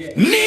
Ni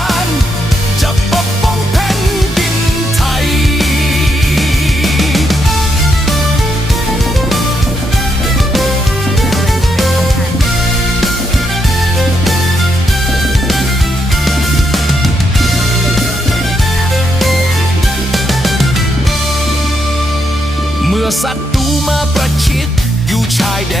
เมื่อสัตว์ดูมาประชิดอยู่ชายแดน